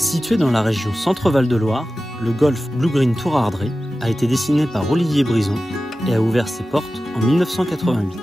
Situé dans la région Centre-Val de Loire, le golf Blue Green Tour Ardré a été dessiné par Olivier Brison et a ouvert ses portes en 1988.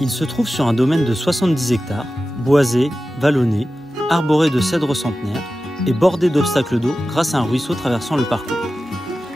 Il se trouve sur un domaine de 70 hectares, boisé, vallonné, arboré de cèdres centenaires et bordé d'obstacles d'eau grâce à un ruisseau traversant le parcours,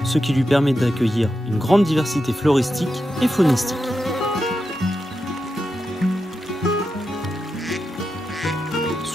ce qui lui permet d'accueillir une grande diversité floristique et faunistique.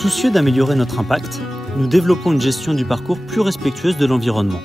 Soucieux d'améliorer notre impact, nous développons une gestion du parcours plus respectueuse de l'environnement.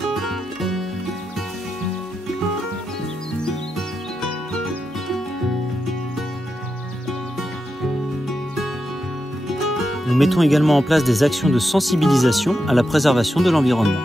Nous mettons également en place des actions de sensibilisation à la préservation de l'environnement.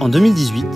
En 2018,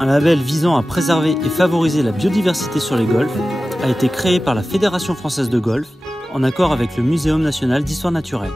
un label visant à préserver et favoriser la biodiversité sur les golfs a été créé par la Fédération française de golf en accord avec le Muséum national d'histoire naturelle.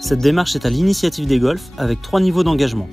Cette démarche est à l'initiative des golfs avec trois niveaux d'engagement.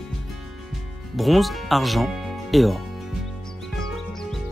Bronze, argent et or.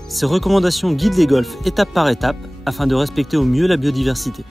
Ces recommandations guident les golfs étape par étape afin de respecter au mieux la biodiversité.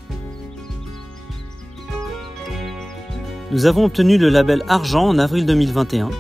Nous avons obtenu le label argent en avril 2021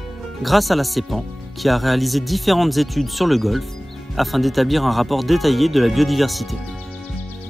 grâce à la CEPAN qui a réalisé différentes études sur le golf afin d'établir un rapport détaillé de la biodiversité.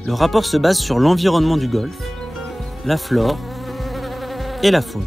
Le rapport se base sur l'environnement du golfe, la flore et la faune.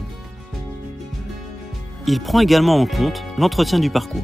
Il prend également en compte l'entretien du parcours,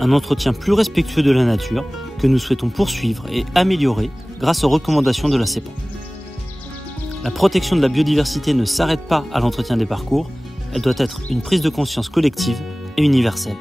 un entretien plus respectueux de la nature que nous souhaitons poursuivre et améliorer grâce aux recommandations de la CEPAN. La protection de la biodiversité ne s'arrête pas à l'entretien des parcours, elle doit être une prise de conscience collective et universelle.